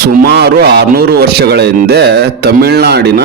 ಸುಮಾರು ಆರುನೂರು ವರ್ಷಗಳ ಹಿಂದೆ ತಮಿಳುನಾಡಿನ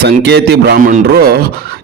ಸಂಕೇತಿ ಬ್ರಾಹ್ಮಣರು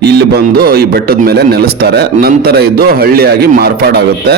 ಇಲ್ಲಿ ಬಂದು ಈ ಬೆಟ್ಟದ ಮೇಲೆ ನೆಲೆಸ್ತಾರೆ. ನಂತರ ಇದು ಹಳ್ಳಿಯಾಗಿ ಮಾರ್ಪಾಡಾಗುತ್ತೆ.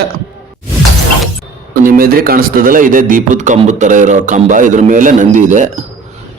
ನಿಮ್ಮ ಎದುರಿ ಕಾಣಿಸ್ತದಲ್ಲ, ಇದೇ ದೀಪದ ಕಂಬದ ಥರ ಇರೋ ಕಂಬ. ಇದ್ರ ಮೇಲೆ ನಂದಿ ಇದೆ.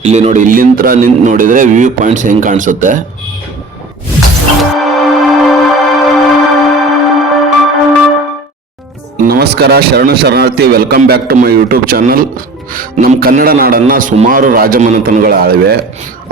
ಇಲ್ಲಿ ನೋಡಿ ಇಲ್ಲಿಂದ ನಿಂತು ನೋಡಿದರೆ ವ್ಯೂ ಪಾಯಿಂಟ್ಸ್ ಹೆಂಗೆ ಕಾಣಿಸುತ್ತೆ. ನಮಸ್ಕಾರ, ಶರಣ ಶರಣಾರ್ಥಿ. Welcome back to my YouTube channel. ನಮ್ಮ ಕನ್ನಡ ನಾಡನ್ನು ಸುಮಾರು ರಾಜಮನೆತನಗಳು ಆಳಿವೆ.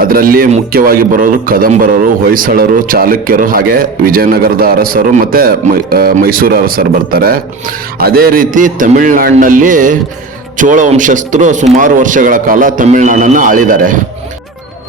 ಅದರಲ್ಲಿ ಮುಖ್ಯವಾಗಿ ಬರೋರು ಕದಂಬರರು, ಹೊಯ್ಸಳರು, ಚಾಲುಕ್ಯರು, ಹಾಗೆ ವಿಜಯನಗರದ ಅರಸರು ಮತ್ತು ಮೈಸೂರು ಅರಸರು ಬರ್ತಾರೆ. ಅದೇ ರೀತಿ ತಮಿಳುನಾಡಿನಲ್ಲಿ ಚೋಳ ವಂಶಸ್ಥರು ಸುಮಾರು ವರ್ಷಗಳ ಕಾಲ ತಮಿಳುನಾಡನ್ನು ಆಳಿದ್ದಾರೆ.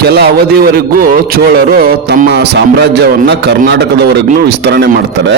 ಕೆಲ ಅವಧಿವರೆಗೂ ಚೋಳರು ತಮ್ಮ ಸಾಮ್ರಾಜ್ಯವನ್ನು ಕರ್ನಾಟಕದವರೆಗೂ ವಿಸ್ತರಣೆ ಮಾಡ್ತಾರೆ.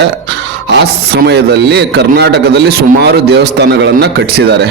ಆ ಸಮಯದಲ್ಲಿ ಕರ್ನಾಟಕದಲ್ಲಿ ಸುಮಾರು ದೇವಸ್ಥಾನಗಳನ್ನು ಕಟ್ಟಿಸಿದ್ದಾರೆ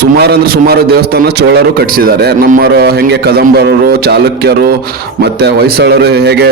ಸುಮಾರು ಅಂದ್ರೆ ಸುಮಾರು ದೇವಸ್ಥಾನ ಚೋಳರು ಕಟ್ಟಿಸಿದ್ದಾರೆ ನಮ್ಮವರು ಹೆಂಗೆ ಕದಂಬರರು, ಚಾಲುಕ್ಯರು ಮತ್ತು ಹೊಯ್ಸಳರು ಹೇಗೆ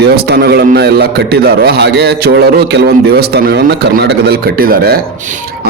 ದೇವಸ್ಥಾನಗಳನ್ನು ಎಲ್ಲ ಕಟ್ಟಿದಾರೋ ಹಾಗೆ ಚೋಳರು ಕೆಲವೊಂದು ದೇವಸ್ಥಾನಗಳನ್ನು ಕರ್ನಾಟಕದಲ್ಲಿ ಕಟ್ಟಿದ್ದಾರೆ.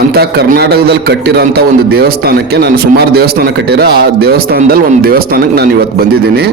ಅಂತ ಕರ್ನಾಟಕದಲ್ಲಿ ಕಟ್ಟಿರೋಂಥ ಒಂದು ದೇವಸ್ಥಾನಕ್ಕೆ ನಾನು ಸುಮಾರು ದೇವಸ್ಥಾನ ಕಟ್ಟಿರೋ ಆ ದೇವಸ್ಥಾನದಲ್ಲಿ ಒಂದು ದೇವಸ್ಥಾನಕ್ಕೆ ನಾನು ಇವತ್ತು ಬಂದಿದ್ದೀನಿ.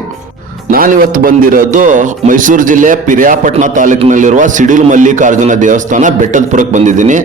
ನಾನಿವತ್ತು ಬಂದಿರೋದು ಮೈಸೂರು ಜಿಲ್ಲೆ ಪಿರಿಯಾಪಟ್ಟಣ ತಾಲೂಕಿನಲ್ಲಿರುವ ಸಿಡಿಲು ಮಲ್ಲಿಕಾರ್ಜುನ ದೇವಸ್ಥಾನ ಬೆಟ್ಟದಪುರಕ್ಕೆ ಬಂದಿದ್ದೀನಿ.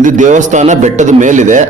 ಇದು ದೇವಸ್ಥಾನ ಬೆಟ್ಟದ ಮೇಲಿದೆ.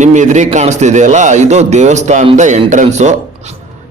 ನಿಮ್ಮ ಎದುರಿಗೆ ಕಾಣಿಸ್ತಿದೆಯಲ್ಲ ಇದು ದೇವಸ್ಥಾನದ ಎಂಟ್ರೆನ್ಸು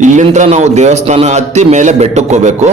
ಇಲ್ಲಿಂದ ನಾವು ದೇವಸ್ಥಾನ ಹತ್ತಿ ಮೇಲೆ ಬೆಟ್ಟಕ್ಕೆ ಹೋಗ್ಬೇಕು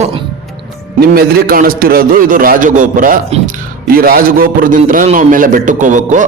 ನಿಮ್ಮ ಎದುರಿಗೆ ಕಾಣಿಸ್ತಿರೋದು ಇದು ರಾಜಗೋಪುರ. ಈ ರಾಜಗೋಪುರದಿಂದ ನಾವು ಮೇಲೆ ಬೆಟ್ಟಕ್ಕೆ ಹೋಗ್ಬೇಕು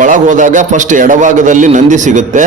ಒಳಗೆ ಹೋದಾಗ ಫಸ್ಟ್ ಎಡಭಾಗದಲ್ಲಿ ನಂದಿ ಸಿಗುತ್ತೆ.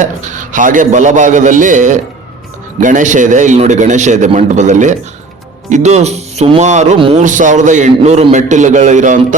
ಹಾಗೆ ಬಲಭಾಗದಲ್ಲಿ ಗಣೇಶ ಇದೆ. ಇಲ್ಲಿ ನೋಡಿ ಗಣೇಶ ಇದೆ ಮಂಟಪದಲ್ಲಿ. ಇದು ಸುಮಾರು ಮೂರು ಸಾವಿರದ ಎಂಟುನೂರು ಮೆಟ್ಟಿಲುಗಳು ಇರೋಂಥ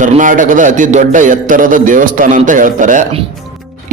ಕರ್ನಾಟಕದ ಅತಿ ದೊಡ್ಡ ಎತ್ತರದ ದೇವಸ್ಥಾನ ಅಂತ ಹೇಳ್ತಾರೆ.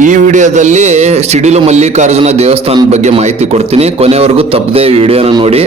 ಈ ವಿಡಿಯೋದಲ್ಲಿ ಸಿಡಿಲು ಮಲ್ಲಿಕಾರ್ಜುನ ದೇವಸ್ಥಾನದ ಬಗ್ಗೆ ಮಾಹಿತಿ ಕೊಡ್ತೀನಿ. ಕೊನೆವರೆಗೂ ತಪ್ಪದೆ ವಿಡಿಯೋನ ನೋಡಿ.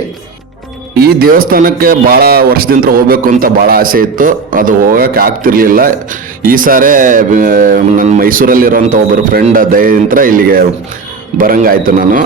ಈ ದೇವಸ್ಥಾನಕ್ಕೆ ಭಾಳ ವರ್ಷದಿಂದ ಹೋಗಬೇಕು ಅಂತ ಭಾಳ ಆಸೆ ಇತ್ತು. ಅದು ಹೋಗಕ್ಕೆ ಆಗ್ತಿರ್ಲಿಲ್ಲ. ಈ ಸಾರೆ ನನ್ನ ಮೈಸೂರಲ್ಲಿರೋಂಥ ಒಬ್ಬರು ಫ್ರೆಂಡ್ ದಯದಿಂದ ಇಲ್ಲಿಗೆ ಬರಂಗಾಯಿತು ನಾನು.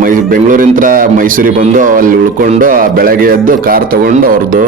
ಮೈ, ಬೆಂಗಳೂರಿಂತ್ರ ಮೈಸೂರಿಗೆ ಬಂದು ಅಲ್ಲಿ ಉಳ್ಕೊಂಡು ಬೆಳಗ್ಗೆ ಎದ್ದು ಕಾರ್ ತಗೊಂಡು ಅವ್ರದ್ದು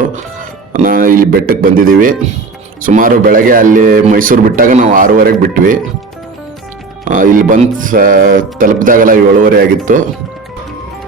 ನಾನು ಇಲ್ಲಿ ಬೆಟ್ಟಕ್ಕೆ ಬಂದಿದ್ದೀವಿ. ಸುಮಾರು ಬೆಳಗ್ಗೆ ಅಲ್ಲಿ ಮೈಸೂರು ಬಿಟ್ಟಾಗ ನಾವು ಆರೂವರೆಗೆ ಬಿಟ್ವಿ. ಇಲ್ಲಿ ಬಂದು ತಲುಪಿದಾಗೆಲ್ಲ ಏಳುವರೆ ಆಗಿತ್ತು.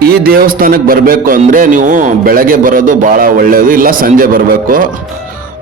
ಈ ದೇವಸ್ಥಾನಕ್ಕೆ ಬರಬೇಕು ಅಂದರೆ ನೀವು ಬೆಳಗ್ಗೆ ಬರೋದು ಭಾಳ ಒಳ್ಳೆಯದು ಇಲ್ಲ ಸಂಜೆ ಬರಬೇಕು.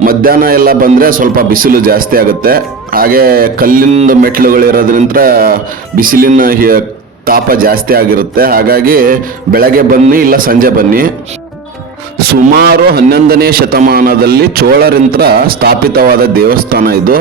ಮಧ್ಯಾಹ್ನ ಎಲ್ಲ ಬಂದರೆ ಸ್ವಲ್ಪ ಬಿಸಿಲು ಜಾಸ್ತಿ ಆಗುತ್ತೆ. ಹಾಗೆ ಕಲ್ಲಿನ ಮೆಟ್ಲುಗಳಿರೋದ್ರಿಂದ ಬಿಸಿಲಿನ ತಾಪ ಜಾಸ್ತಿ ಆಗಿರುತ್ತೆ. ಹಾಗಾಗಿ ಬೆಳಗ್ಗೆ ಬನ್ನಿ, ಇಲ್ಲ ಸಂಜೆ ಬನ್ನಿ. ಸುಮಾರು ಹನ್ನೊಂದನೇ ಶತಮಾನದಲ್ಲಿ ಚೋಳರಿಂತ್ರ ಸ್ಥಾಪಿತವಾದ ದೇವಸ್ಥಾನ ಇದು.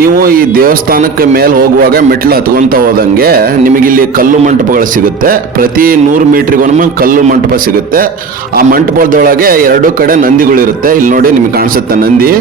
ನೀವು ಈ ದೇವಸ್ಥಾನಕ್ಕೆ ಮೇಲೆ ಹೋಗುವಾಗ ಮೆಟ್ಲು ಹತ್ಕೊಂತ ಹೋದಂಗೆ ನಿಮಗಿಲ್ಲಿ ಕಲ್ಲು ಮಂಟಪಗಳು ಸಿಗುತ್ತೆ. ಪ್ರತಿ ನೂರು ಮೀಟ್ರಿಗೊಂದು ಕಲ್ಲು ಮಂಟಪ ಸಿಗುತ್ತೆ. ಆ ಮಂಟಪದೊಳಗೆ ಎರಡು ಕಡೆ ನಂದಿಗಳಿರುತ್ತೆ ಇಲ್ಲಿ ನೋಡಿ ನಿಮಗೆ ಕಾಣಿಸುತ್ತೆ ನಂದಿ.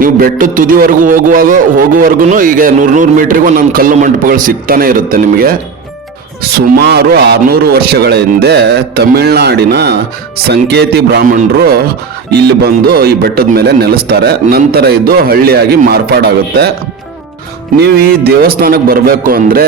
ನೀವು ಬೆಟ್ಟ ತುದಿವರೆಗೂ ಹೋಗುವಾಗ ಹೋಗುವವರೆಗೂ ಈಗ ನೂರು ನೂರು ಮೀಟ್ರಿಗೂ ನಮ್ಮ ಕಲ್ಲು ಮಂಟಪಗಳು ಸಿಗ್ತಾನೆ ಇರುತ್ತೆ ನಿಮಗೆ. ಸುಮಾರು ಆರುನೂರು ವರ್ಷಗಳ ಹಿಂದೆ ತಮಿಳುನಾಡಿನ ಸಂಕೇತಿ ಬ್ರಾಹ್ಮಣರು ಇಲ್ಲಿ ಬಂದು ಈ ಬೆಟ್ಟದ ಮೇಲೆ ನೆಲೆಸ್ತಾರೆ. ನಂತರ ಇದು ಹಳ್ಳಿಯಾಗಿ ಮಾರ್ಪಾಡಾಗುತ್ತೆ. ನೀವು ಈ ದೇವಸ್ಥಾನಕ್ಕೆ ಬರಬೇಕು ಅಂದರೆ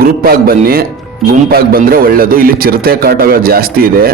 ಗ್ರೂಪಾಗಿ ಬನ್ನಿ. ಗುಂಪಾಗಿ ಬಂದರೆ ಒಳ್ಳೆಯದು ಇಲ್ಲಿ ಚಿರತೆ ಕಾಟಗಳು ಜಾಸ್ತಿ ಇದೆ.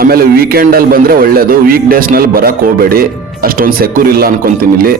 ಆಮೇಲೆ ವೀಕೆಂಡಲ್ಲಿ ಬಂದರೆ ಒಳ್ಳೆಯದು ವೀಕ್ ಡೇಸ್ನಲ್ಲಿ ಬರೋಕ್ಕೆ ಹೋಗಬೇಡಿ. ಅಷ್ಟೊಂದು ಸೆಕ್ಯೂರ್ ಇಲ್ಲ ಅನ್ಕೊಂತೀನಿ ಇಲ್ಲಿ.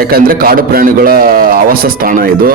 ಯಾಕಂದರೆ ಕಾಡು ಪ್ರಾಣಿಗಳ ಆವಾಸ ಸ್ಥಾನ ಇದು.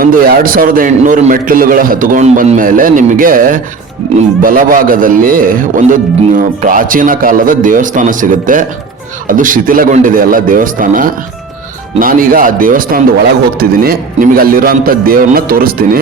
ಒಂದು ಎರಡು ಸಾವಿರದ ಎಂಟುನೂರು ಮೆಟ್ಟಿಲುಗಳು ಹತ್ಕೊಂಡು ಬಂದ ಮೇಲೆ ನಿಮಗೆ ಬಲಭಾಗದಲ್ಲಿ ಒಂದು ಪ್ರಾಚೀನ ಕಾಲದ ದೇವಸ್ಥಾನ ಸಿಗುತ್ತೆ. ಅದು ಶಿಥಿಲಗೊಂಡಿದೆ ಅಲ್ಲ ದೇವಸ್ಥಾನ. ನಾನೀಗ ಆ ದೇವಸ್ಥಾನದ ಒಳಗೆ ಹೋಗ್ತಿದ್ದೀನಿ. ನಿಮಗೆ ಅಲ್ಲಿರೋಂಥ ದೇವ್ರನ್ನ ತೋರಿಸ್ತೀನಿ.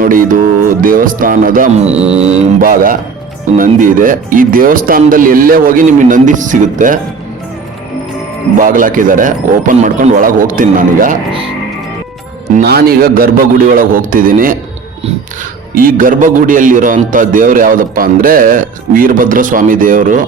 ನೋಡಿ, ಇದು ದೇವಸ್ಥಾನದ ಮುಂಭಾಗ, ನಂದಿ ಇದೆ. ಈ ದೇವಸ್ಥಾನದಲ್ಲಿ ಎಲ್ಲೇ ಹೋಗಿ ನಿಮಗೆ ನಂದಿ ಸಿಗುತ್ತೆ. ಬಾಗಿಲಾಕಿದ್ದಾರೆ ಓಪನ್ ಮಾಡ್ಕೊಂಡು ಒಳಗೆ ಹೋಗ್ತೀನಿ ನಾನೀಗ. ನಾನೀಗ ಗರ್ಭಗುಡಿ ಒಳಗೆ ಹೋಗ್ತಿದ್ದೀನಿ. ಈ ಗರ್ಭಗುಡಿಯಲ್ಲಿರೋಂಥ ದೇವ್ರು ಯಾವುದಪ್ಪ ಅಂದರೆ ವೀರಭದ್ರ ಸ್ವಾಮಿ ದೇವರು.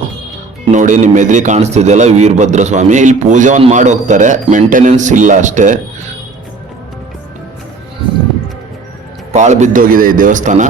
ನೋಡಿ ನಿಮ್ಮ ಎದುರಿ ಕಾಣಿಸ್ತಿದೆಯಲ್ಲ ವೀರಭದ್ರ ಸ್ವಾಮಿ ಇಲ್ಲಿ ಪೂಜೆ ಒಂದು ಮಾಡಿ ಹೋಗ್ತಾರೆ. ಮೇಂಟೆನೆನ್ಸ್ ಇಲ್ಲ ಅಷ್ಟೇ. ಪಾಳು ಬಿದ್ದೋಗಿದೆ ಈ ದೇವಸ್ಥಾನ.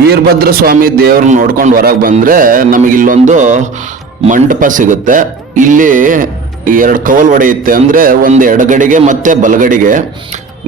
ವೀರಭದ್ರ ಸ್ವಾಮಿ ದೇವ್ರನ್ನ ನೋಡ್ಕೊಂಡು ಹೊರಗೆ ಬಂದರೆ ನಮಗೆ ಇಲ್ಲೊಂದು ಮಂಟಪ ಸಿಗುತ್ತೆ. ಇಲ್ಲಿ ಎರಡು ಕವಲ್ ಒಡೆಯುತ್ತೆ ಅಂದರೆ ಒಂದು ಎಡಗಡೆಗೆ ಮತ್ತು ಬಲಗಡೆಗೆ.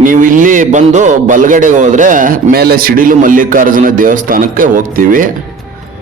ನೀವು ಇಲ್ಲಿ ಬಂದು ಬಲಗಡೆಗೆ ಹೋದರೆ ಮೇಲೆ ಸಿಡಿಲು ಮಲ್ಲಿಕಾರ್ಜುನ ದೇವಸ್ಥಾನಕ್ಕೆ ಹೋಗ್ತೀವಿ.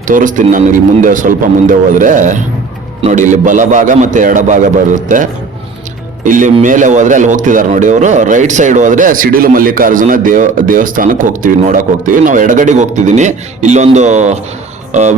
ತೋರಿಸ್ತೀನಿ ನಾನು ಇಲ್ಲಿ ಮುಂದೆ, ಸ್ವಲ್ಪ ಮುಂದೆ ಹೋದರೆ. ನೋಡಿ, ಇಲ್ಲಿ ಬಲಭಾಗ ಮತ್ತು ಎಡಭಾಗ ಬರುತ್ತೆ. ಇಲ್ಲಿ ಮೇಲೆ ಹೋದ್ರೆ ಅಲ್ಲಿ ಹೋಗ್ತಿದ್ದಾರೆ ನೋಡಿ ಅವರು. ರೈಟ್ ಸೈಡ್ ಹೋದ್ರೆ ಸಿಡಿಲು ಮಲ್ಲಿಕಾರ್ಜುನ ದೇವ, ದೇವಸ್ಥಾನಕ್ಕೆ ಹೋಗ್ತೀವಿ, ನೋಡಕ್ ಹೋಗ್ತೀವಿ. ನಾವು ಎಡಗಡೆಗೆ ಹೋಗ್ತಿದ್ದೀನಿ. ಇಲ್ಲೊಂದು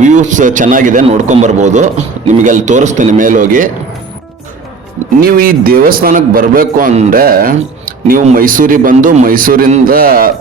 ವ್ಯೂಸ್ ಚೆನ್ನಾಗಿದೆ, ನೋಡ್ಕೊಂಡ್ ಬರ್ಬೋದು. ನಿಮಗೆ ಅಲ್ಲಿ ತೋರಿಸ್ತೀನಿ ಮೇಲೆ ಹೋಗಿ. ನೀವು ಈ ದೇವಸ್ಥಾನಕ್ಕೆ ಬರಬೇಕು ಅಂದರೆ ನೀವು ಮೈಸೂರಿಗೆ ಬಂದು, ಮೈಸೂರಿಂದ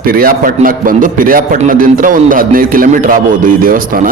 ಪಿರಿಯಾಪಟ್ಟಣಕ್ಕೆ ಬಂದು, ಪಿರಿಯಾಪಟ್ಟಣದಿಂದ ಒಂದು ಹದಿನೈದು ಕಿಲೋಮೀಟರ್ ಆಗ್ಬೋದು ಈ ದೇವಸ್ಥಾನ.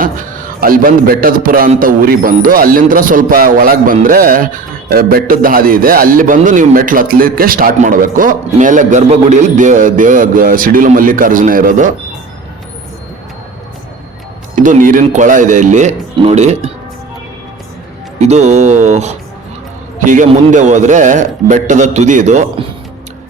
ಅಲ್ಲಿ ಬಂದು ಬೆಟ್ಟದಪುರ ಅಂತ ಊರಿಗೆ ಬಂದು, ಅಲ್ಲಿಂದ ಸ್ವಲ್ಪ ಒಳಗೆ ಬಂದರೆ ಬೆಟ್ಟದ ಹಾದಿ ಇದೆ. ಅಲ್ಲಿ ಬಂದು ನೀವು ಮೆಟ್ಲು ಹತ್ತಲಿಕ್ಕೆ ಸ್ಟಾರ್ಟ್ ಮಾಡಬೇಕು. ಮೇಲೆ ಗರ್ಭಗುಡಿಯಲ್ಲಿ ದೇವ ದೇವ ಸಿಡಿಲು ಮಲ್ಲಿಕಾರ್ಜುನ ಇರೋದು. ಇದು ನೀರಿನ ಕೊಳ ಇದೆ ಇಲ್ಲಿ, ನೋಡಿ. ಇದು ಹೀಗೆ ಮುಂದೆ ಹೋದರೆ ಬೆಟ್ಟದ ತುದಿ ಇದು.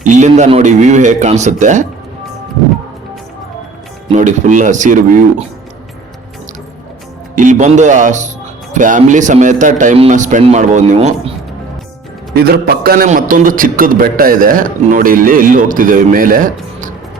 ಇಲ್ಲಿಂದ ನೋಡಿ ವ್ಯೂ ಹೇಗೆ ಕಾಣಿಸುತ್ತೆ? ನೋಡಿ ಫುಲ್ ಹಸಿರು ವ್ಯೂ. ಇಲ್ಲಿ ಬಂದು ಫ್ಯಾಮಿಲಿ ಸಮೇತ ಟೈಮ್ನ ಸ್ಪೆಂಡ್ ಮಾಡ್ಬೋದು ನೀವು. ಇದ್ರ ಪಕ್ಕನೇ ಮತ್ತೊಂದು ಚಿಕ್ಕದ ಬೆಟ್ಟ ಇದೆ. ನೋಡಿ ಇಲ್ಲಿ ಇಲ್ಲಿ ಹೋಗ್ತಿದ್ದೇವೆ ಮೇಲೆ.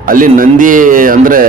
ಅಲ್ಲಿ ನಂದಿ ಅಂದರೆ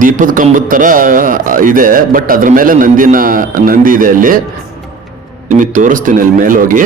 ದೀಪದ ಕಂಬದ ಥರ ಇದೆ ಬಟ್ ಅದ್ರ ಮೇಲೆ ನಂದಿನ, ನಂದಿ ಇದೆ ಅಲ್ಲಿ. ನಿಮಗೆ ತೋರಿಸ್ತೀನಿ ಅಲ್ಲಿ ಮೇಲೆ ಹೋಗಿ.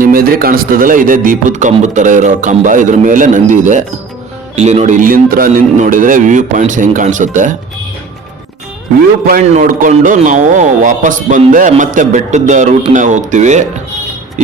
ನಿಮ್ಮ ಎದುರಿ ಕಾಣಿಸ್ತದಲ್ಲ, ಇದೆ ದೀಪದ ಕಂಬದ ಥರ ಇರೋ ಕಂಬ. ಇದ್ರ ಮೇಲೆ ನಂದಿ ಇದೆ. ಇಲ್ಲಿ ನೋಡಿ ಇಲ್ಲಿಂದ ನಿಂತು ನೋಡಿದ್ರೆ ವ್ಯೂ ಪಾಯಿಂಟ್ಸ್ ಹೆಂಗೆ ಕಾಣಿಸುತ್ತೆ. ವ್ಯೂ ಪಾಯಿಂಟ್ ನೋಡಿಕೊಂಡು ನಾವು ವಾಪಸ್ ಬಂದೆ, ಮತ್ತೆ ಬೆಟ್ಟದ ರೂಟ್ನಾಗ ಹೋಗ್ತೀವಿ.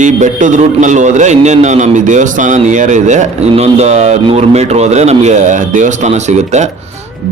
ಈ ಬೆಟ್ಟದ ರೂಟ್ನಲ್ಲಿ ಹೋದ್ರೆ ಇನ್ನೇನು ನಮಗೆ ದೇವಸ್ಥಾನ ನಿಯರ್ ಇದೆ. ಇನ್ನೊಂದು ನೂರು ಮೀಟ್ರ್ ಹೋದ್ರೆ ನಮಗೆ ದೇವಸ್ಥಾನ ಸಿಗುತ್ತೆ.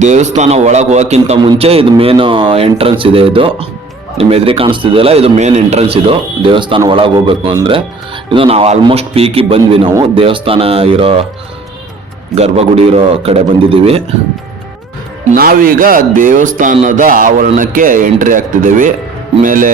ದೇವಸ್ಥಾನ ಒಳಗೆ ಹೋಗೋಕ್ಕಿಂತ ಮುಂಚೆ ಇದು ಮೇನ್ ಎಂಟ್ರೆನ್ಸ್ ಇದೆ ಇದು. ನಿಮ್ಮ ಎದುರಿ ಕಾಣಿಸ್ತಿದೆಯಲ್ಲ, ಇದು ಮೇನ್ ಎಂಟ್ರೆನ್ಸ್ ಇದು. ದೇವಸ್ಥಾನ ಒಳಗೆ ಹೋಗ್ಬೇಕು ಅಂದರೆ ಇದು ನಾವು ಆಲ್ಮೋಸ್ಟ್ ಪೀಕಿಗೆ ಬಂದ್ವಿ ನಾವು. ದೇವಸ್ಥಾನ ಇರೋ ಗರ್ಭಗುಡಿ ಇರೋ ಕಡೆ ಬಂದಿದ್ದೀವಿ. ನಾವೀಗ ದೇವಸ್ಥಾನದ ಆವರಣಕ್ಕೆ ಎಂಟ್ರಿ ಆಗ್ತಿದ್ದೀವಿ. ಮೇಲೆ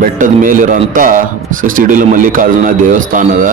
ಬೆಟ್ಟದ ಮೇಲಿರೋಂಥ ಸಿಡಿಲು ಮಲ್ಲಿಕಾರ್ಜುನ ದೇವಸ್ಥಾನದ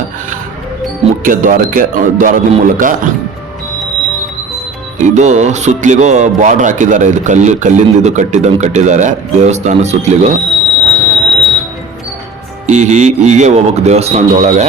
ಮುಖ್ಯ ದ್ವಾರಕ್ಕೆ, ದ್ವಾರದ ಮೂಲಕ. ಇದು ಸುತ್ತಲಿಗೂ ಬಾರ್ಡರ್ ಹಾಕಿದ್ದಾರೆ. ಇದು ಕಲ್ಲು, ಕಲ್ಲಿಂದ ಇದು ಕಟ್ಟಿದಂಗೆ ಕಟ್ಟಿದ್ದಾರೆ. ದೇವಸ್ಥಾನ ಸುತ್ತಲಿಗೂ ಈ ಹೀಗೆ ಹೋಗ್ಬೇಕು ದೇವಸ್ಥಾನದೊಳಗೆ.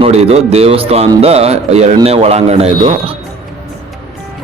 ನೋಡಿ, ಇದು ದೇವಸ್ಥಾನದ ಎರಡನೇ ಒಳಾಂಗಣ ಇದು.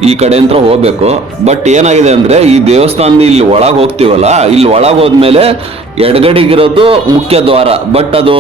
ಈ ಕಡೆಯಿಂದ ಹೋಗ್ಬೇಕು. ಬಟ್ ಏನಾಗಿದೆ ಅಂದ್ರೆ, ಈ ದೇವಸ್ಥಾನದ ಇಲ್ಲಿ ಒಳಗೆ ಹೋಗ್ತೀವಲ್ಲ, ಇಲ್ಲಿ ಒಳಗೆ ಹೋದ್ಮೇಲೆ ಎಡಗಡೆಗಿರೋದು ಮುಖ್ಯ ದ್ವಾರ. ಬಟ್ ಅದು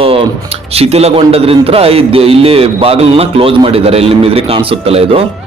ಶಿಥಿಲಗೊಂಡದ್ರಿಂತ ಇಲ್ಲಿ ಬಾಗಿಲನ್ನ ಕ್ಲೋಸ್ ಮಾಡಿದ್ದಾರೆ. ಇಲ್ಲಿ ನಿಮ್ ಎದುರಿಗೆ ಕಾಣಿಸುತ್ತಲ್ಲ ಇದು.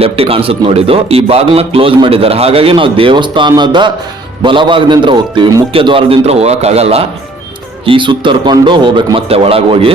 ಲೆಫ್ಟ್ ಕಾಣಿಸುತ್ತೆ ನೋಡಿದ್ದು ಈ ಬಾಗಿಲನ್ನ ಕ್ಲೋಸ್ ಮಾಡಿದ್ದಾರೆ. ಹಾಗಾಗಿ ನಾವು ದೇವಸ್ಥಾನದ ಬಲಭಾಗದಿಂದ ಹೋಗ್ತೀವಿ. ಮುಖ್ಯ ದ್ವಾರದಿಂದ ಹೋಗೋಕ್ಕಾಗಲ್ಲ. ಈ ಸುತ್ತರ್ಕೊಂಡು ಹೋಗ್ಬೇಕು ಮತ್ತೆ ಒಳಗೆ ಹೋಗಿ.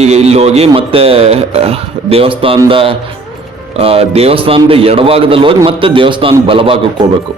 ಈಗ ಇಲ್ಲಿ ಹೋಗಿ ಮತ್ತೆ ದೇವಸ್ಥಾನದ ದೇವಸ್ಥಾನದ ಎಡಭಾಗದಲ್ಲಿ ಹೋಗಿ ಮತ್ತೆ ದೇವಸ್ಥಾನ ಬಲಭಾಗಕ್ಕೆ ಹೋಗ್ಬೇಕು.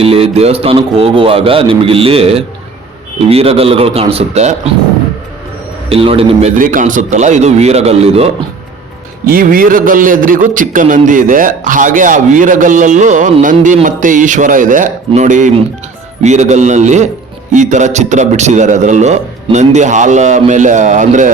ಇಲ್ಲಿ ದೇವಸ್ಥಾನಕ್ಕೆ ಹೋಗುವಾಗ ನಿಮಗಿಲ್ಲಿ ವೀರಗಲ್ಲುಗಳು ಕಾಣಿಸುತ್ತೆ. ಇಲ್ಲಿ ನೋಡಿ ನಿಮ್ಮ ಎದ್ರಿ ಕಾಣಿಸುತ್ತಲ್ಲ, ಇದು ವೀರಗಲ್ಲು ಇದು. ಈ ವೀರಗಲ್ ಎದುರಿಗೂ ಚಿಕ್ಕ ನಂದಿ ಇದೆ. ಹಾಗೆ ಆ ವೀರಗಲ್ಲಲ್ಲೂ ನಂದಿ ಮತ್ತೆ ಈಶ್ವರ ಇದೆ. ನೋಡಿ ವೀರಗಲ್ನಲ್ಲಿ ಈ ತರ ಚಿತ್ರ ಬಿಡಿಸಿದ್ದಾರೆ ಅದರಲ್ಲೂ. ನಂದಿ ಹಾಲ ಮೇಲೆ, ಅಂದ್ರೆ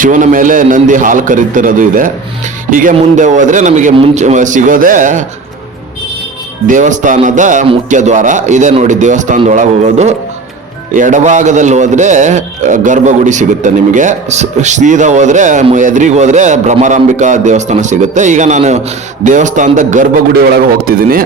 ಶಿವನ ಮೇಲೆ ನಂದಿ ಹಾಲು ಕರೀತಿರೋದು ಇದೆ. ಹೀಗೆ ಮುಂದೆ ಹೋದ್ರೆ ನಮಗೆ ಮುಂಚೆ ಸಿಗೋದೇ ದೇವಸ್ಥಾನದ ಮುಖ್ಯ ದ್ವಾರ. ಇದೆ ನೋಡಿ ದೇವಸ್ಥಾನದ ಒಳಗೆ ಹೋಗೋದು. ಎಡಭಾಗದಲ್ಲಿ ಹೋದ್ರೆ ಗರ್ಭಗುಡಿ ಸಿಗುತ್ತೆ ನಿಮಗೆ. ಸೀದಾ ಹೋದ್ರೆ ಎದುರಿಗೆ ಹೋದ್ರೆ ಭ್ರಮರಾಂಬಿಕಾ ದೇವಸ್ಥಾನ ಸಿಗುತ್ತೆ. ಈಗ ನಾನು ದೇವಸ್ಥಾನದ ಗರ್ಭಗುಡಿ ಒಳಗೆ ಹೋಗ್ತಿದ್ದೀನಿ.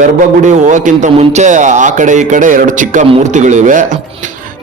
ಗರ್ಭಗುಡಿ ಹೋಗೋಕ್ಕಿಂತ ಮುಂಚೆ ಆ ಕಡೆ ಈ ಕಡೆ ಎರಡು ಚಿಕ್ಕ ಮೂರ್ತಿಗಳಿವೆ.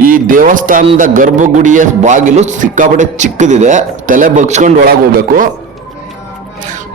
ಈ ದೇವಸ್ಥಾನದ ಗರ್ಭಗುಡಿಯ ಬಾಗಿಲು ಸಿಕ್ಕಾಪಟ್ಟೆ ಚಿಕ್ಕದಿದೆ. ತಲೆ ಬಗ್ಸ್ಕೊಂಡು ಒಳಗೆ ಹೋಗ್ಬೇಕು.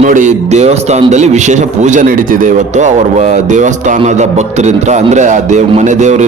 ನೋಡಿ, ದೇವಸ್ಥಾನದಲ್ಲಿ ವಿಶೇಷ ಪೂಜೆ ನಡೀತಿದೆ ಇವತ್ತು. ಅವ್ರ ದೇವಸ್ಥಾನದ ಭಕ್ತರಿಂತ್ರ, ಅಂದ್ರೆ ಆ ದೇವ್, ಮನೆ ದೇವ್ರು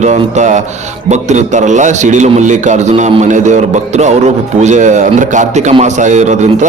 ಭಕ್ತರಿರ್ತಾರಲ್ಲ ಸಿಡಿಲು ಮಲ್ಲಿಕಾರ್ಜುನ ಮನೆ ದೇವ್ರ ಭಕ್ತರು, ಅವರು ಪೂಜೆ, ಅಂದ್ರೆ ಕಾರ್ತಿಕ ಮಾಸ ಆಗಿರೋದ್ರಿಂದ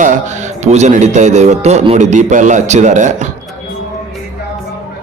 ಪೂಜೆ ನಡೀತಾ ಇದೆ ಇವತ್ತು. ನೋಡಿ, ದೀಪ ಎಲ್ಲ ಹಚ್ಚಿದ್ದಾರೆ.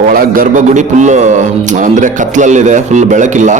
ಒಳಗೆ ಗರ್ಭಗುಡಿ ಫುಲ್ಲು ಅಂದ್ರೆ ಕತ್ಲಲ್ಲಿದೆ ಫುಲ್ ಬೆಳಕಿಲ್ಲ.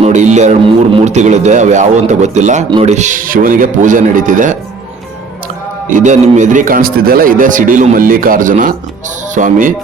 ನೋಡಿ, ಇಲ್ಲಿ ಎರಡು ಮೂರು ಮೂರ್ತಿಗಳಿದೆ, ಅವು ಯಾವುವು ಅಂತ ಗೊತ್ತಿಲ್ಲ. ನೋಡಿ, ಶಿವನಿಗೆ ಪೂಜೆ ನಡೀತಿದೆ. ಇದೇ, ನಿಮ್ಮ ಎದುರಿ ಕಾಣಿಸ್ತಿದೆಯಲ್ಲ ಇದೇ ಸಿಡಿಲು ಮಲ್ಲಿಕಾರ್ಜುನ ಸ್ವಾಮಿ.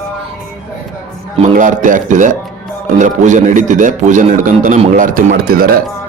ಮಂಗಳಾರತಿ ಆಗ್ತಿದೆ. ಅಂದ್ರೆ ಪೂಜೆ ನಡೀತಿದೆ, ಪೂಜೆ ನಡ್ಕೊಂತಾನೆ ಮಂಗಳಾರತಿ ಮಾಡ್ತಿದ್ದಾರೆ.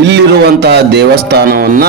ಇಲ್ಲಿರುವಂತಹ ದೇವಸ್ಥಾನವನ್ನ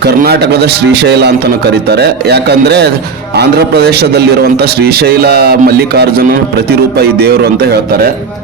ಕರ್ನಾಟಕದ ಶ್ರೀಶೈಲ ಅಂತಲೂ ಕರೀತಾರೆ. ಯಾಕಂದ್ರೆ ಆಂಧ್ರ ಪ್ರದೇಶದಲ್ಲಿರುವಂಥ ಶ್ರೀಶೈಲ ಮಲ್ಲಿಕಾರ್ಜುನ ಪ್ರತಿರೂಪ ಈ ದೇವರು ಅಂತ ಹೇಳ್ತಾರೆ.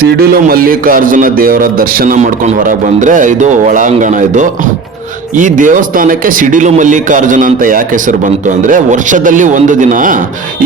ಸಿಡಿಲು ಮಲ್ಲಿಕಾರ್ಜುನ ದೇವರ ದರ್ಶನ ಮಾಡ್ಕೊಂಡು ಹೊರಗೆ ಬಂದ್ರೆ ಇದು ಒಳಾಂಗಣ ಇದು. ಈ ದೇವಸ್ಥಾನಕ್ಕೆ ಸಿಡಿಲು ಮಲ್ಲಿಕಾರ್ಜುನ ಅಂತ ಯಾಕೆ ಹೆಸರು ಬಂತು ಅಂದ್ರೆ ವರ್ಷದಲ್ಲಿ ಒಂದು ದಿನ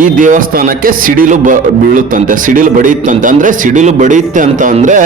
ಈ ದೇವಸ್ಥಾನಕ್ಕೆ ಸಿಡಿಲು ಬ, ಬೀಳುತ್ತಂತೆ, ಸಿಡಿಲು ಬಡಿಯುತ್ತಂತೆ. ಅಂದ್ರೆ ಸಿಡಿಲು ಬಡಿಯುತ್ತೆ ಅಂತ ಅಂದ್ರೆ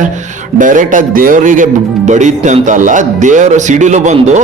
ಡೈರೆಕ್ಟ್ ಆಗಿ ದೇವರಿಗೆ ಬಡಿಯುತ್ತೆ ಅಂತ ಅಲ್ಲ, ದೇವರ ಸಿಡಿಲು ಬಂದು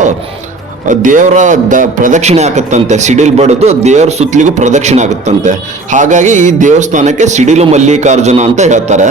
ದೇವರ ದ, ಪ್ರದಕ್ಷಿಣೆ ಆಗುತ್ತಂತೆ ಸಿಡಿಲು ಬಡಿದು ದೇವ್ರ ಸುತ್ತಲಿಗೂ ಪ್ರದಕ್ಷಿಣೆ ಆಗುತ್ತಂತೆ ಹಾಗಾಗಿ ಈ ದೇವಸ್ಥಾನಕ್ಕೆ ಸಿಡಿಲು ಮಲ್ಲಿಕಾರ್ಜುನ ಅಂತ ಹೇಳ್ತಾರೆ.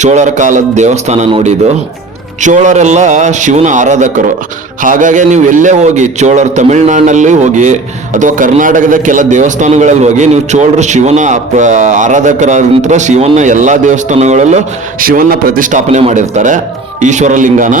ಚೋಳರ ಕಾಲದ ದೇವಸ್ಥಾನ ನೋಡಿದ್ದು, ಚೋಳರೆಲ್ಲ ಶಿವನ ಆರಾಧಕರು. ಹಾಗಾಗಿ ನೀವು ಎಲ್ಲೇ ಹೋಗಿ, ಚೋಳರು ತಮಿಳ್ನಾಡಿನಲ್ಲಿ ಹೋಗಿ, ಅಥವಾ ಕರ್ನಾಟಕದ ಕೆಲ ದೇವಸ್ಥಾನಗಳಲ್ಲಿ ಹೋಗಿ, ನೀವು ಚೋಳರು ಶಿವನ ಪ್ರ- ಆರಾಧಕರಾದಂತರ ಶಿವನ ಎಲ್ಲ ದೇವಸ್ಥಾನಗಳಲ್ಲೂ ಶಿವನ ಪ್ರತಿಷ್ಠಾಪನೆ ಮಾಡಿರ್ತಾರೆ ಈಶ್ವರ ಲಿಂಗನ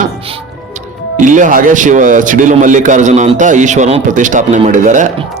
ಇಲ್ಲೇ ಹಾಗೆ ಶಿವ, ಸಿಡಿಲು ಮಲ್ಲಿಕಾರ್ಜುನ ಅಂತ ಈಶ್ವರನ ಪ್ರತಿಷ್ಠಾಪನೆ ಮಾಡಿದ್ದಾರೆ.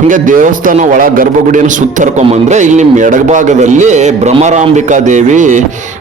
ಹಿಂಗೆ ದೇವಸ್ಥಾನ ಒಳ ಗರ್ಭಗುಡಿಯನ್ನು ಸುತ್ತರ್ಕೊಂಬಂದ್ರೆ ಇಲ್ಲಿ ನಿಮ್ಮ ಎಡಭಾಗದಲ್ಲಿ ಭ್ರಮರಾಂಬಿಕಾ ದೇವಿ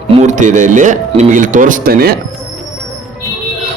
ಮೂರ್ತಿ ಇದೆ ಇಲ್ಲಿ. ನಿಮಗೆ ಇಲ್ಲಿ ತೋರಿಸ್ತೇನೆ.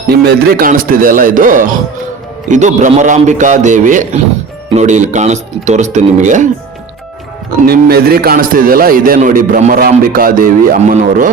ನಿಮ್ಮ ಎದುರಿ ಕಾಣಿಸ್ತಿದೆಯಲ್ಲ ಇದು? ಇದು ಭ್ರಮರಾಂಬಿಕಾ ದೇವಿ. ನೋಡಿ ಇಲ್ಲಿ ಕಾಣಿಸ್, ತೋರಿಸ್ತೀನಿ ನಿಮಗೆ. ನಿಮ್ಮ ಎದುರಿ ಕಾಣಿಸ್ತಿದೆಯಲ್ಲ ಇದೇ ನೋಡಿ ಭ್ರಮರಾಂಬಿಕಾ ದೇವಿ ಅಮ್ಮನವರು.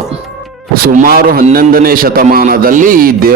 ಸುಮಾರು ಹನ್ನೊಂದನೇ ಶತಮಾನದಲ್ಲಿ ಈ ದೇ,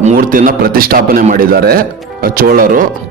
ಮೂರ್ತಿಯನ್ನು ಪ್ರತಿಷ್ಠಾಪನೆ ಮಾಡಿದ್ದಾರೆ ಚೋಳರು.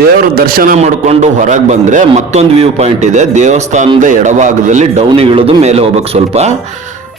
ದೇವ್ರ ದರ್ಶನ ಮಾಡಿಕೊಂಡು ಹೊರಗೆ ಬಂದರೆ ಮತ್ತೊಂದು ವ್ಯೂ ಪಾಯಿಂಟ್ ಇದೆ. ದೇವಸ್ಥಾನದ ಎಡಭಾಗದಲ್ಲಿ ಡೌನ್ ಇಳಿದು ಮೇಲೆ ಹೋಗ್ಬೇಕು ಸ್ವಲ್ಪ.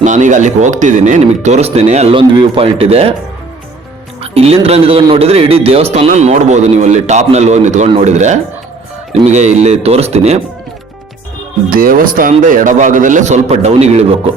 ನಾನೀಗ ಅಲ್ಲಿಗೆ ಹೋಗ್ತಿದ್ದೀನಿ, ನಿಮಗೆ ತೋರಿಸ್ತೀನಿ, ಅಲ್ಲೊಂದು ವ್ಯೂ ಪಾಯಿಂಟ್ ಇದೆ. ಇಲ್ಲಿಂದ ನಿಂತ್ಕೊಂಡು ನೋಡಿದರೆ ಇಡೀ ದೇವಸ್ಥಾನ ನೋಡ್ಬೋದು ನೀವು ಅಲ್ಲಿ ಟಾಪ್ನಲ್ಲಿ ಹೋಗಿ ನಿಂತ್ಕೊಂಡು ನೋಡಿದರೆ. ನಿಮಗೆ ಇಲ್ಲಿ ತೋರಿಸ್ತೀನಿ. ದೇವಸ್ಥಾನದ ಎಡಭಾಗದಲ್ಲೇ ಸ್ವಲ್ಪ ಡೌನಿಗೆ ಇಳಿಬೇಕು.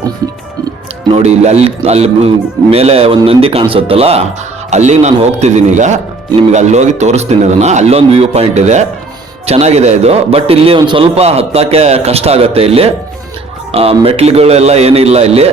ನೋಡಿ, ಇಲ್ಲಿ ಅಲ್ಲಿ ಅಲ್ಲಿ ಮೇಲೆ ಒಂದು ನಂದಿ ಕಾಣಿಸುತ್ತಲ್ಲ, ಅಲ್ಲಿಗೆ ನಾನು ಹೋಗ್ತಿದ್ದೀನಿ ಈಗ. ನಿಮ್ಗೆ ಅಲ್ಲಿ ಹೋಗಿ ತೋರಿಸ್ತೀನಿ ಅದನ್ನು. ಅಲ್ಲೊಂದು ವ್ಯೂ ಪಾಯಿಂಟ್ ಇದೆ. ಚೆನ್ನಾಗಿದೆ ಇದು. ಬಟ್ ಇಲ್ಲಿ ಒಂದು ಸ್ವಲ್ಪ ಹತ್ತಕ್ಕೆ ಕಷ್ಟ ಆಗುತ್ತೆ ಇಲ್ಲಿ. ಮೆಟ್ಲುಗಳೆಲ್ಲ ಏನೂ ಇಲ್ಲ ಇಲ್ಲಿ.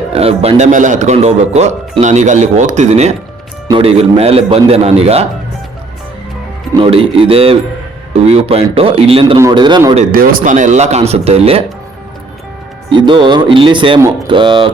ಬಂಡೆ ಮೇಲೆ ಹತ್ಕೊಂಡು ಹೋಗ್ಬೇಕು. ನಾನೀಗ ಅಲ್ಲಿಗೆ ಹೋಗ್ತಿದ್ದೀನಿ. ನೋಡಿ ಈಗ ಮೇಲೆ ಬಂದೆ ನಾನೀಗ. ನೋಡಿ, ಇದೇ ವ್ಯೂ ಪಾಯಿಂಟು ಇಲ್ಲಿಂದ ನೋಡಿದರೆ ನೋಡಿ, ದೇವಸ್ಥಾನ ಎಲ್ಲ ಕಾಣಿಸುತ್ತೆ ಇಲ್ಲಿ. ಇದು ಇಲ್ಲಿ ಸೇಮ್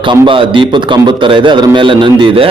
ಕಂಬ, ದೀಪದ ಕಂಬದ ಥರ ಇದೆ, ಅದ್ರ ಮೇಲೆ ನಂದಿ ಇದೆ.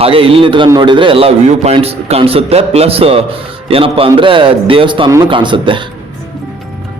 ಹಾಗೆ ಇಲ್ಲಿ ನಿಂತ್ಕೊಂಡು ನೋಡಿದ್ರೆ ಎಲ್ಲ ವ್ಯೂ ಪಾಯಿಂಟ್ಸ್ ಕಾಣಿಸುತ್ತೆ ಪ್ಲಸ್ ಏನಪ್ಪ ಅಂದರೆ ದೇವಸ್ಥಾನನೂ ಕಾಣಿಸುತ್ತೆ.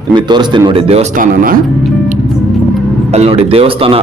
ನಿಮಗೆ ತೋರಿಸ್ತೀನಿ ನೋಡಿ ದೇವಸ್ಥಾನನ. ಅಲ್ಲಿ ನೋಡಿ ದೇವಸ್ಥಾನ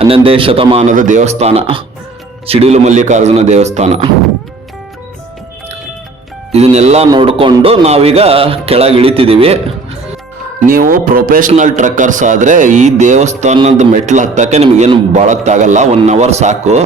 ಹನ್ನೊಂದನೇ ಶತಮಾನದ ದೇವಸ್ಥಾನ, ಸಿಡಿಲು ಮಲ್ಲಿಕಾರ್ಜುನ ದೇವಸ್ಥಾನ. ಇದನ್ನೆಲ್ಲ ನೋಡಿಕೊಂಡು ನಾವೀಗ ಕೆಳಗೆ ಇಳಿತಿದ್ದೀವಿ. ನೀವು ಪ್ರೊಫೆಷ್ನಲ್ ಟ್ರಕ್ಕರ್ಸ್ ಆದರೆ ಈ ದೇವಸ್ಥಾನದ ಮೆಟ್ಲು ಹತ್ತಕ್ಕೆ ನಿಮಗೇನು ಭಾಳತ್ತಾಗಲ್ಲ ಒನ್ ಅವರ್ ಸಾಕು.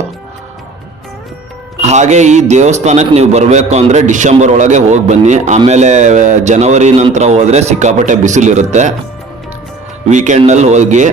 ಹಾಗೆ ಈ ದೇವಸ್ಥಾನಕ್ಕೆ ನೀವು ಬರಬೇಕು ಅಂದರೆ ಡಿಸೆಂಬರ್ ಒಳಗೆ ಹೋಗಿ ಬನ್ನಿ. ಆಮೇಲೆ, ಜನವರಿ ನಂತರ ಹೋದರೆ ಸಿಕ್ಕಾಪಟ್ಟೆ ಬಿಸಿಲಿರುತ್ತೆ. ವೀಕೆಂಡ್ನಲ್ಲಿ ಹೋಗಿ.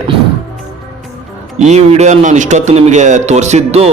ಈ ವಿಡಿಯೋ ನಾನು ಇಷ್ಟೊತ್ತು ನಿಮಗೆ ತೋರಿಸಿದ್ದು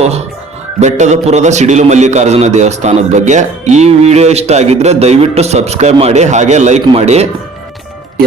ಬೆಟ್ಟದಪುರದ ಸಿಡಿಲು ಮಲ್ಲಿಕಾರ್ಜುನ ದೇವಸ್ಥಾನದ ಬಗ್ಗೆ. ಈ ವಿಡಿಯೋ ಇಷ್ಟ ಆಗಿದ್ದರೆ ದಯವಿಟ್ಟು ಸಬ್ಸ್ಕ್ರೈಬ್ ಮಾಡಿ, ಹಾಗೆ ಲೈಕ್ ಮಾಡಿ.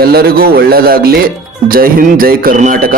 ಎಲ್ಲರಿಗೂ ಒಳ್ಳೆಯದಾಗಲಿ ಜೈ ಹಿಂದ್ ಜೈ ಕರ್ನಾಟಕ.